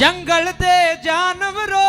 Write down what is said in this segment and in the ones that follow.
ਜੰਗਲ ਦੇ ਜਾਨਵਰੋ।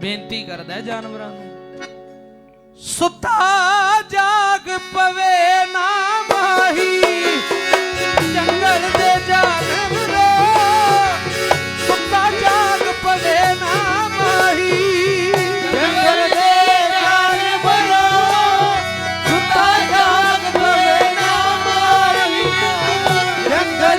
ਬੇਨਤੀ ਕਰਦਾ ਹੈ ਜਾਨਵਰਾਂ ਨੂੰ ਸੁੱਤਾ ਜਾਗ ਪਵੇ ਨਾ।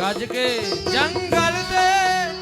ਗੱਜ ਕੇ ਜੰਗਲ ਦੇ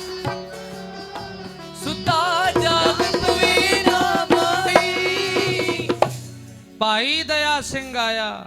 ਸੁੱਤਾ ਜਾਗ ਪਵੇ ਨਾ ਮਾਰੀ ਭਾਈ ਦਇਆ ਸਿੰਘ ਆਇਆ।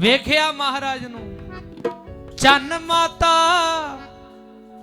ਵੇਖਿਆ ਮਹਾਰਾਜ ਨੂੰ। ਚੰਨ ਮਾਤਾ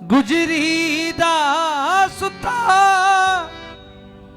ਗੁਜਰੀ ਦਾ ਸੁੱਤਾ।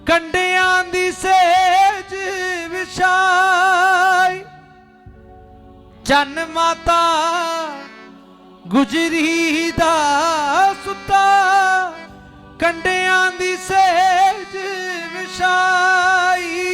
ਕੰਡਿਆਂ ਦੀ ਸੇਜ ਵਿਛਾਈ। ਚੰਨ ਮਾਤਾ ਗੁਜਰੀ ਦਾ ਸੁੱਤਾ, ਕੰਡਿਆਂ ਦੀ ਸੇਜ ਵਿਛਾਈ।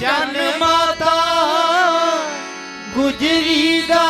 ਜਨ ਮਾਤਾ, ਗੁਜਰੀ ਦਾ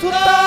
ਸੁੱਤਾ,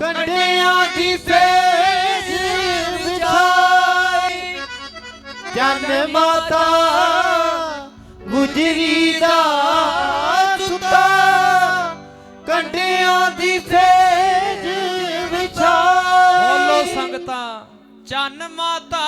ਕੰਡਿਆਂ ਦੀ ਸੇਜ ਵਿਛਾਈ। ਜਨ ਮਾਤਾ, ਗੁਜਰੀ ਦਾ ਚੰਨ ਮਾਤਾ।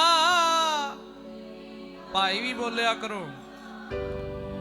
ਭਾਈ ਵੀ ਬੋਲਿਆ ਕਰੋ।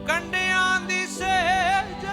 ਕੰਡਿਆਂ ਦੀ ਸੇਜ।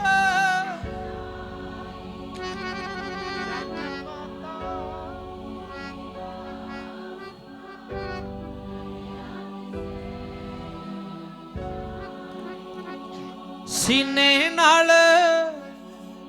ਸੀਨੇ ਨਾਲ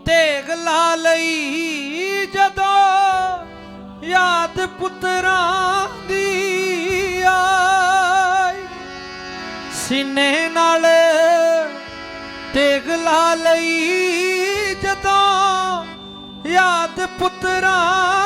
ਤੇਗ ਲਾ ਲਈ ਜਦੋਂ ਯਾਦ ਪੁੱਤਰਾਂ ਸੀਨੇ ਨਾਲ ਤੇਗ ਲਾ ਲਈ ਜਦੋਂ ਯਾਦ ਪੁੱਤਰਾਂ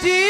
আজি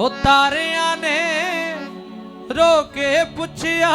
ਉਹ ਤਾਰਿਆਂ ਨੇ ਰੋ ਕੇ ਪੁੱਛਿਆ,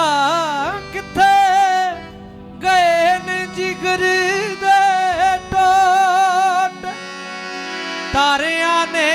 ਕਿੱਥੇ ਗਏ ਨੇ ਜਿਗਰ ਦੇ ਟੋਟ? ਤਾਰਿਆਂ ਨੇ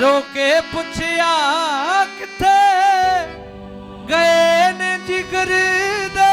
ਰੋ ਕੇ ਪੁੱਛਿਆ, ਕਿੱਥੇ ਗਏ ਨੇ ਜਿਗਰ ਦੇ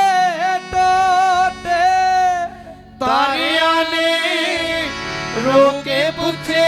ਟੋਟੇ? ਤਾਰਿਆਂ ਨੇ ਰੋ ਕੇ ਪੁੱਛਿਆ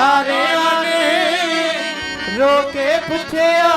ਤਾਰਿਆਂ ਨੇ ਰੋ ਕੇ ਪੁੱਛਿਆ,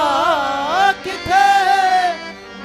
ਕਿੱਥੇ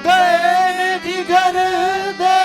ਗਏ ਨੇ ਜਿਗਰ ਦੇ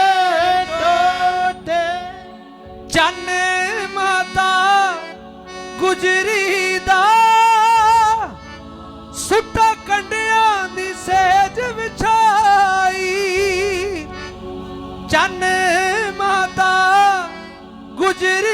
ਟੋਟੇ? ਚੰਨ ਮਾਤਾ ਗੁਜਰੀ ਦਾ ਸੁੱਟਾ ਕੰਡਿਆਂ ਦੀ ਸੇਜ ਵਿਛਾਈ। ਚੰਨ ਮਾਤਾ ਗੁਜਰੀ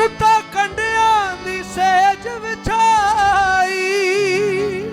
ਸੁੱਟਾ ਕੰਡਿਆਂ ਦੀ ਸੇਜ ਵਿਛਾਈ।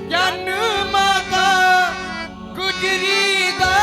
ਜਨ ਮਾਤਾ ਗੁਜਰੀ ਦਾ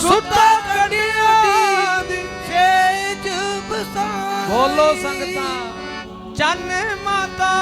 ਸੁੱਤਾ ਕੰਡਿਆਂ ਦੀ ਸੇਜ ਬਸਾ ਬੋਲੋ ਸੰਗਤਾਂ ਚੰਨ ਮਾਤਾ।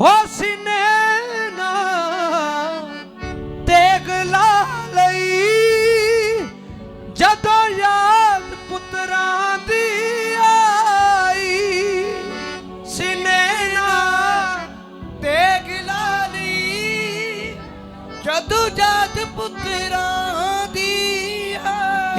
ਹੋ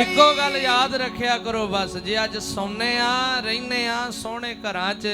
ਇੱਕੋ ਗੱਲ ਯਾਦ ਰੱਖਿਆ ਕਰੋ ਬਸ, ਜੇ ਅੱਜ ਸੌਂਨੇ ਆ, ਰਹਿੰਨੇ ਆ ਸੋਹਣੇ ਘਰਾਂ 'ਚ,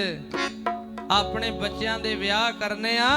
ਆਪਣੇ ਬੱਚਿਆਂ ਦੇ ਵਿਆਹ ਕਰਨੇ ਆ,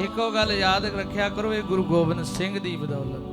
ਇੱਕੋ ਗੱਲ ਯਾਦ ਰੱਖਿਆ ਕਰੋ, ਇਹ ਗੁਰੂ ਗੋਬਿੰਦ ਸਿੰਘ ਦੀ ਬਦੌਲਤ।